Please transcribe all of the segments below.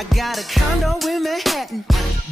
I got a condo in Manhattan.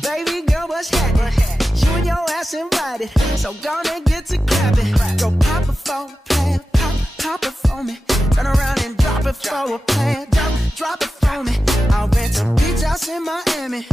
Baby girl, what's happening? You and your ass invited. So go and get to clapping. Go pop a phone, plan, pop, pop it for me. Turn around and drop it for a plan. Drop, drop it for me. I rent a beach house in Miami.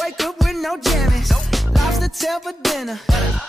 Wake up with no jammies. Lobster tail for dinner.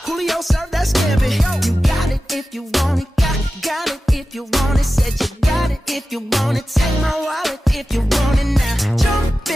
Julio served that scampi. You got it if you want it. Got, got it if you want it. Said you got it if you want it. Take my wallet if you want it now. Jump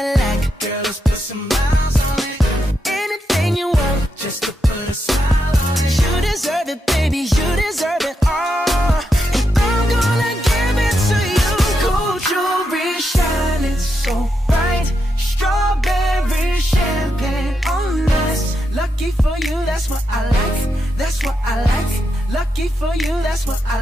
Cadillac. Girl, let's put some miles on it. Anything you want, just to put a smile on it. You deserve it, baby. You deserve it all. And I'm gonna give it to you. Gold jewelry shining so bright. Strawberry champagne on us. Lucky for you, that's what I like. That's what I like. Lucky for you, that's what I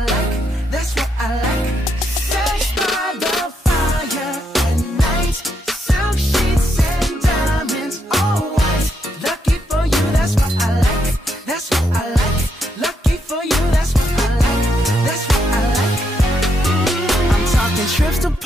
like. That's what I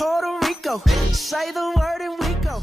Puerto Rico. Say the word and we go.